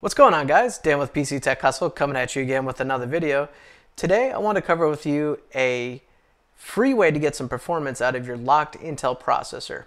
What's going on guys? Dan with PC Tech Hustle coming at you again with another video. Today I want to cover with you a free way to get some performance out of your locked Intel processor.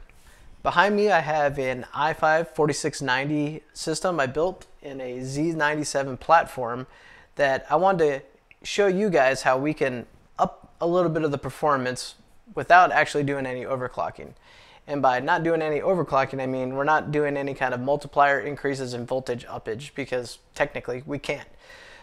Behind me I have an i5 4690 system I built in a Z97 platform that I wanted to show you guys how we can up a little bit of the performance without actually doing any overclocking. And by not doing any overclocking, I mean we're not doing any kind of multiplier increases in voltage uppage because technically we can't.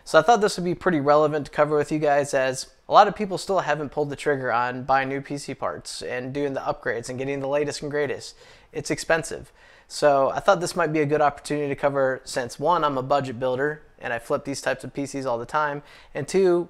So I thought this would be pretty relevant to cover with you guys as a lot of people still haven't pulled the trigger on buying new PC parts and doing the upgrades and getting the latest and greatest. It's expensive. So I thought this might be a good opportunity to cover since one, I'm a budget builder and I flip these types of PCs all the time, and two,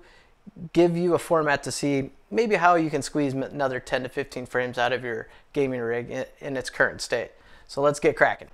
give you a format to see maybe how you can squeeze another 10 to 15 frames out of your gaming rig in, its current state. So let's get cracking.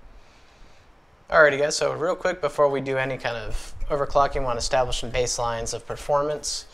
Alrighty guys, so real quick before we do any kind of overclocking, we want to establish some baselines of performance.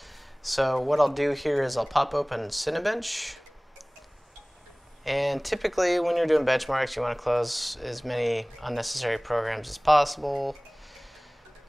So what I'll do here is I'll pop open Cinebench. And typically when you're doing benchmarks, you want to close as many unnecessary programs as possible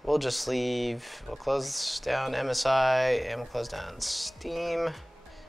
we'll just leave, we'll close down MSI and we'll close down Steam.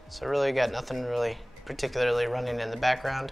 So really got nothing really particularly running in the background.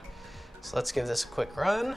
So let's give this a quick run.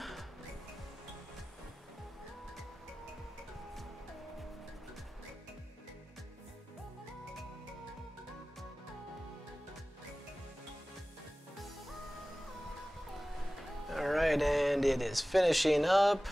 All right, and it is finishing up.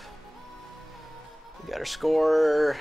Score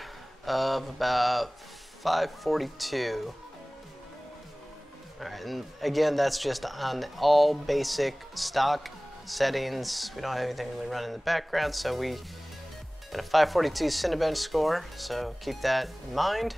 of about 542. All right, and again, that's just on all basic stock settings. We don't have anything really running in the background, so we got a 542 Cinebench score, so keep that in mind.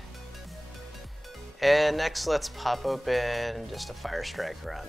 And next, let's pop open just a Firestrike run.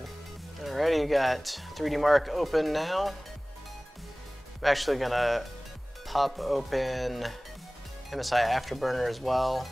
Alrighty, you got 3D Mark open now. I'm actually gonna pop open MSI Afterburner as well.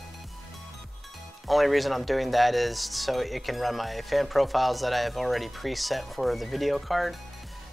Only reason I'm doing that is so it can run my fan profiles that I have already preset for the video card.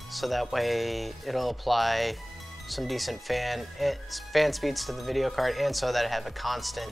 So that way it'll apply some decent fan, eh, fan speeds to the video card and so that I have a constant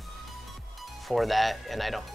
for that and I don't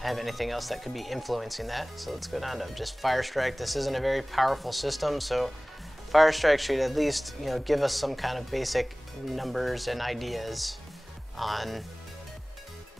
have anything else that could be influencing that. So let's go down to just Firestrike. This isn't a very powerful system, so Firestrike should at least you know give us some kind of basic numbers and ideas on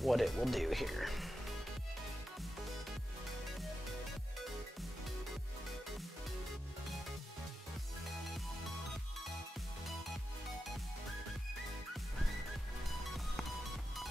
what it will do here.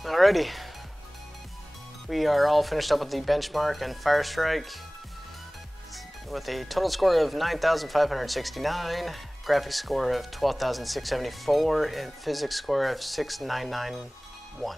Alrighty, we are all finished up with the benchmark and Firestrike with a total score of 9,569 graphics score of 12,674, and physics score of 6991.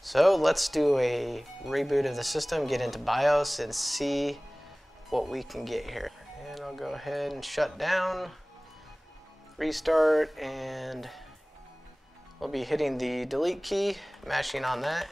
So let's do a reboot of the system, get into BIOS, and see what we can get here. And I'll go ahead and shut down, restart, and we'll be hitting the delete key, mashing on that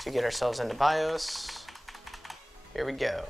to get ourselves into BIOS. Here we go.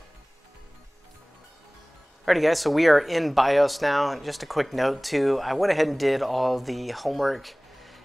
Alrighty guys, so we are in BIOS now. Just a quick note too, I went ahead and did all the homework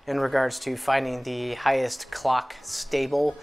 in regards to finding the highest clock stable.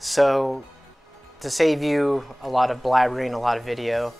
So to save you a lot of blabbering, a lot of video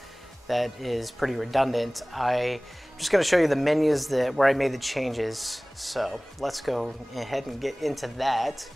that is pretty redundant, I'm just gonna show you the menus that where I made the changes. So let's go ahead and get into that.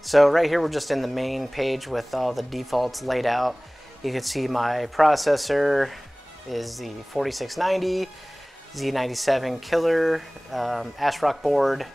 So right here, we're just in the main page with all the defaults laid out. You can see my processor, is the 4690 Z97 Killer um, ASRock board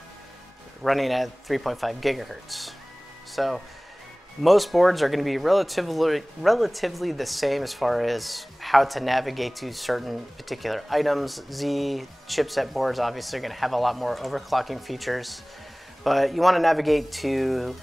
running at 3.5 gigahertz. So most boards are going to be relatively relatively the same as far as how to navigate to certain particular items. Z chipset boards obviously are going to have a lot more overclocking features, but you want to navigate to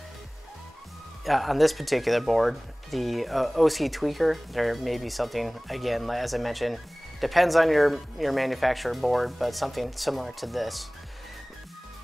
uh, on this particular board the uh, OC tweaker. There may be something, again, as I mentioned, depends on your, your manufacturer board, but something similar to this.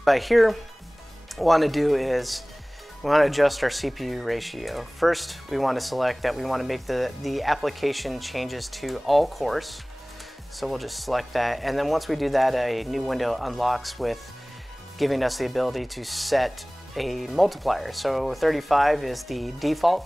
But here, what we want to do is we want to adjust our CPU ratio. First, we want to select that we want to make the, the application changes to all cores. So we'll just select that. And then once we do that, a new window unlocks with giving us the ability to set a multiplier. So 35 is the default,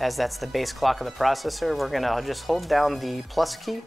as that's the base clock of the processor. We're gonna just hold down the plus key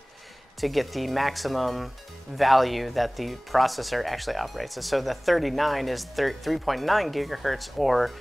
to get the maximum value that the processor actually operates. So the 39 is 3.9 gigahertz or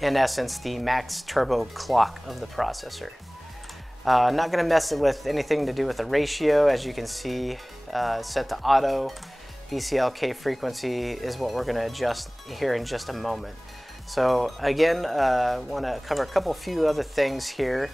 in essence the max turbo clock of the processor. Uh, not to mess it with anything to do with the ratio as you can see uh, set to auto. BCLK frequency is what we're going to adjust here in just a moment. So again, I uh, want to cover a couple few other things here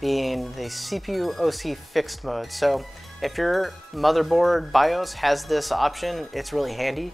being the CPU OC fixed mode. So if your motherboard BIOS has this option, it's really handy.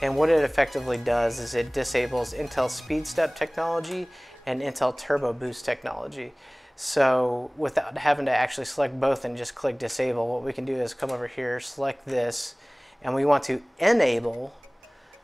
And what it effectively does is it disables Intel SpeedStep technology and Intel Turbo Boost technology. So without having to actually select both and just click disable, what we can do is come over here, select this, and we want to enable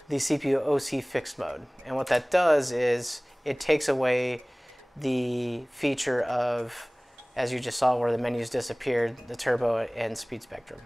the CPU OC fixed mode. And what that does is it takes away the feature of, as you just saw where the menus disappeared, the turbo and speed spectrum.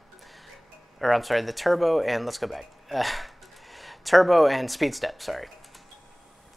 Or I'm sorry, the turbo and let's go back. Uh, turbo and speed step, sorry.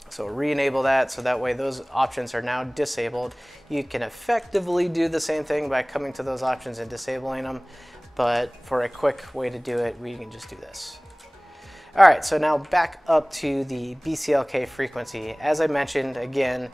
So re-enable that so that way those options are now disabled. You can effectively do the same thing by coming to those options and disabling them, but for a quick way to do it, we can just do this. All right, so now back up to the BCLK frequency. As I mentioned, again,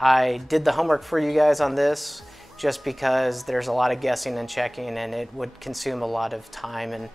I did the homework for you guys on this just because there's a lot of guessing and checking and it would consume a lot of time and,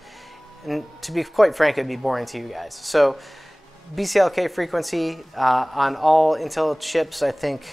and to be quite frank, it'd be boring to you guys. So BCLK frequency uh, on all Intel chips, I think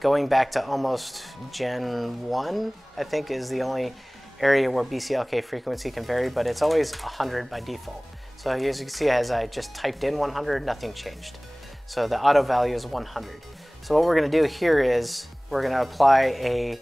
going back to almost Gen 1, I think is the only area where BCLK frequency can vary, but it's always 100 by default. So as you can see, as I just typed in 100, nothing changed. So the auto value is 100. So what we're gonna do here is we're gonna apply a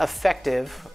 effective,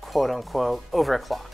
quote unquote, overclock.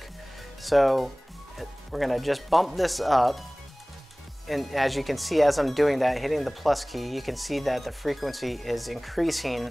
So we're gonna just bump this up and as you can see as I'm doing that, hitting the plus key, you can see that the frequency is increasing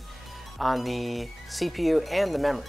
on the CPU and the memory.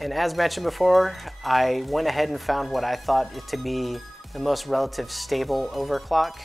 And as mentioned before, I went ahead and found what I thought it to be the most relative stable overclock,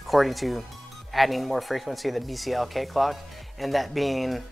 according to adding more frequency to the BCLK clock, and that being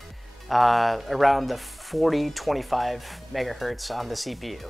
uh, around the 40-25 megahertz on the CPU.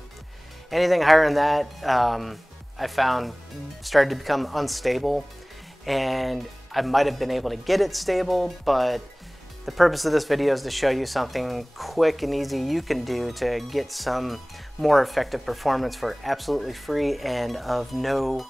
Anything higher than that, um, I found started to become unstable and I might have been able to get it stable, but the purpose of this video is to show you something quick and easy you can do to get some more effective performance for absolutely free and of no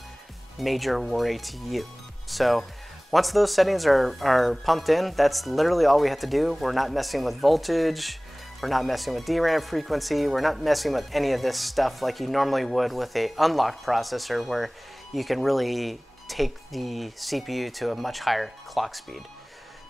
major worry to you. So once those settings are, are pumped in, that's literally all we have to do. We're not messing with voltage, we're not messing with DRAM frequency. We're not messing with any of this stuff like you normally would with a unlocked processor where you can really take the CPU to a much higher clock speed.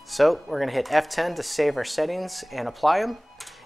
So we're gonna hit F10 to save our settings and apply them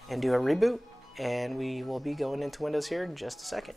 and do a reboot. And we will be going into Windows here in just a second.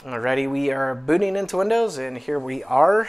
Alrighty, we are booting into Windows and here we are.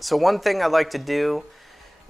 So one thing I like to do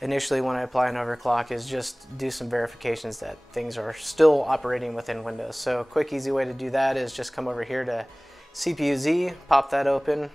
initially when I apply an overclock is just do some verifications that things are still operating within Windows. So a quick easy way to do that is just come over here to CPU-Z, pop that open.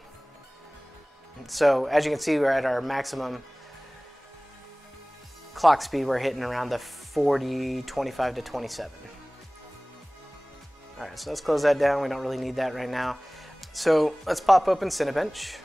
So as you can see, we're at our maximum clock speed. We're hitting around the 40, 25 to 27. All right, so let's close that down. We don't really need that right now. So let's pop open Cinebench.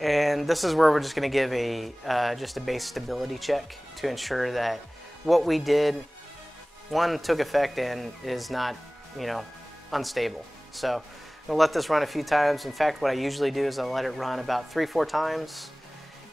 And this is where we're just going to give a uh, just a base stability check to ensure that what we did, one, took effect and is not, you know, unstable. So I'm going to let this run a few times. In fact, what I usually do is I let it run about three, four times.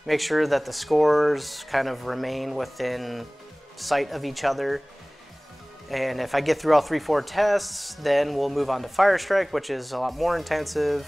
Make sure that the scores kind of remain within sight of each other. And if I get through all three, four tests, then we'll move on to Fire Strike, which is a lot more intensive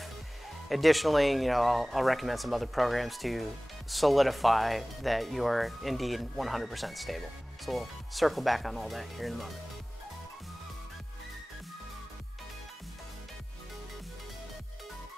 Additionally, you know, I'll, I'll recommend some other programs to solidify that you are indeed 100% stable. So we'll circle back on all that here in a moment.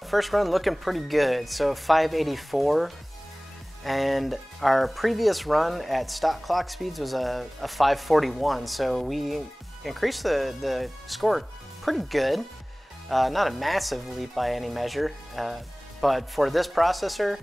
First run looking pretty good. So 584 and our previous run at stock clock speeds was a, a 541. So we increased the, the score pretty good. Uh, not a massive leap by any measure, uh, but for this processor,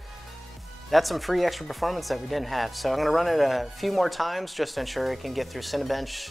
that's some free extra performance that we didn't have. So I'm going to run it a few more times just to ensure it can get through Cinebench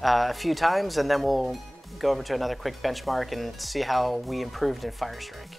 uh, a few times, and then we'll go over to another quick benchmark and see how we improved in Firestrike.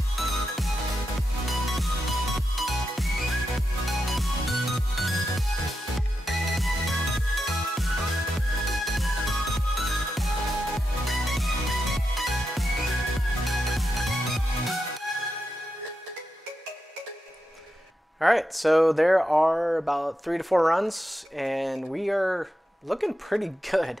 All right, so there are about three to four runs, and we are looking pretty good.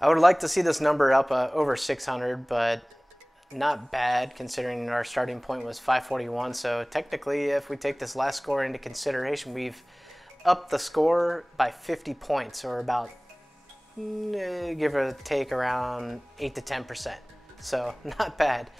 I would like to see this number up uh, over 600, but not bad considering our starting point was 541. So technically, if we take this last score into consideration, we've upped the score by 50 points, or about eh, give or take around 8 to 10%. So not bad,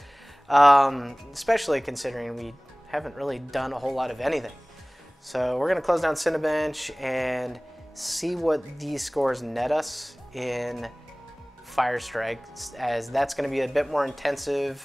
um, especially considering we haven't really done a whole lot of anything. So we're gonna close down Cinebench and see what these scores net us in Firestrike, as that's gonna be a bit more intensive.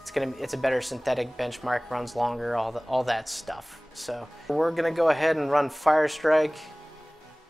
It's gonna it's a better synthetic benchmark, runs longer, all the, all that stuff. So we're gonna go ahead and run Firestrike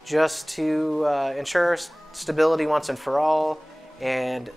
just to uh, ensure stability once and for all, and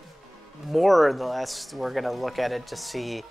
more or less we're gonna look at it to see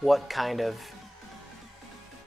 what kind of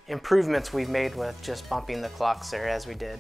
improvements we've made with just bumping the clocks there as we did.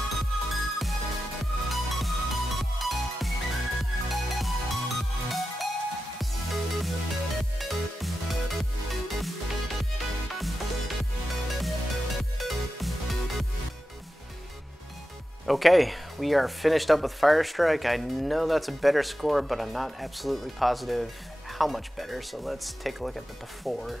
Okay, we are finished up with Firestrike. I know that's a better score, but I'm not absolutely positive how much better. So let's take a look at the before.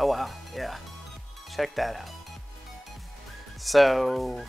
Oh wow, yeah, check that out. So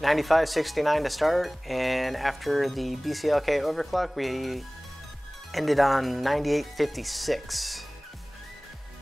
95.69 to start, and after the BCLK overclock, we ended on 98.56.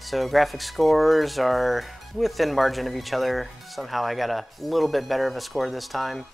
So graphic scores are within margin of each other. Somehow I got a little bit better of a score this time.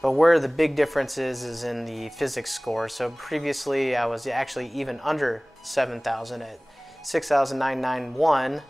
But where the big difference is, is in the physics score. So previously I was actually even under 7,000 at 6,991.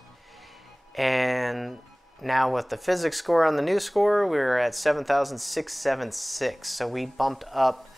And now with the physics score on the new score, we're at 7,676. So we bumped up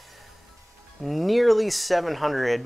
nearly 700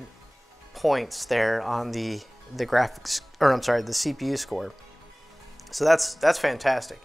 points there on the the graphics, or I'm sorry, the CPU score. So that's that's fantastic.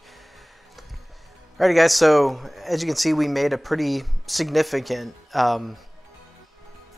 Alrighty guys, so as you can see, we made a pretty significant um,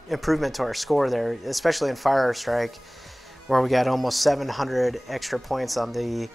improvement to our score there, especially in Fire Strike, where we got almost 700 extra points on the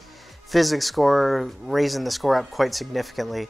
physics score, raising the score up quite significantly.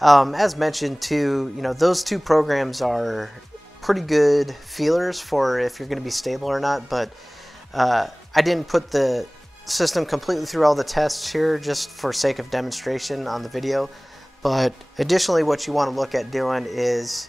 Um, as mentioned too, you know, those two programs are pretty good feelers for if you're going to be stable or not, but uh, I didn't put the system completely through all the tests here just for sake of demonstration on the video. But additionally, what you want to look at doing is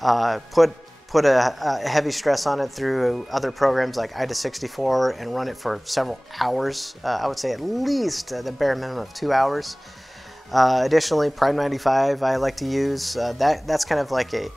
uh, put put a, a, heavy stress on it through other programs like AIDA64 and run it for several hours. Uh, I would say at least uh, the bare minimum of two hours. Uh, additionally, Prime 95 I like to use. Uh, that That's kind of like a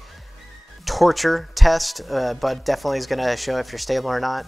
torture test, uh, but definitely is going to show if you're stable or not.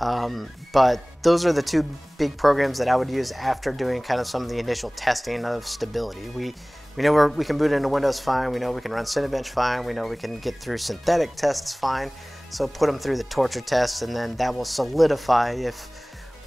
Um, but those are the two big programs that I would use after doing kind of some of the initial testing of stability. We we know we can boot into Windows fine. We know we can run Cinebench fine. We know we can get through synthetic tests fine. So put them through the torture test, and then that will solidify if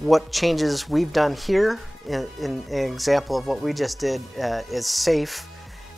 what changes we've done here in, in an example of what we just did uh, is safe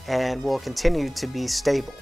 and will continue to be stable.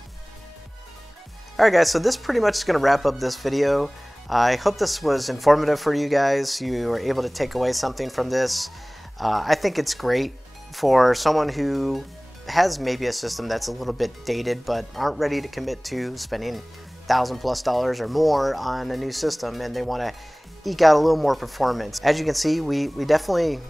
Alright guys, so this pretty much is going to wrap up this video. I hope this was informative for you guys. You were able to take away something from this. Uh, I think it's great for someone who has maybe a system that's a little bit dated but aren't ready to commit to spending thousand plus dollars or more on a new system and they want to eke out a little more performance. As you can see, we, we definitely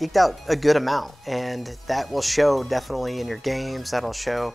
eked out a good amount and that will show definitely in your games, that'll show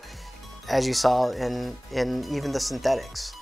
as you saw in, in even the synthetics.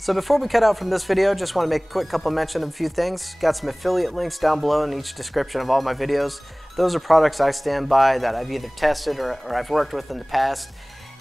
So before we cut out from this video, just want to make a quick couple mention of a few things. Got some affiliate links down below in each description of all my videos. Those are products I stand by that I've either tested or, or I've worked with in the past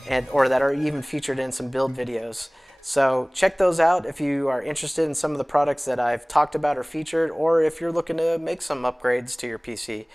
and or that are even featured in some build videos. So check those out if you are interested in some of the products that I've talked about or featured or if you're looking to make some upgrades to your PC.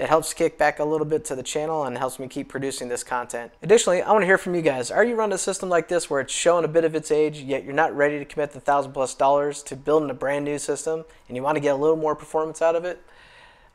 It helps kick back a little bit to the channel and helps me keep producing this content. Additionally, I want to hear from you guys. Are you running a system like this where it's showing a bit of its age, yet you're not ready to commit the thousand plus dollars to building a brand new system and you want to get a little more performance out of it?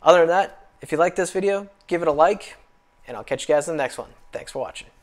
Other than that, if you like this video, give it a like and I'll catch you guys in the next one. Thanks for watching.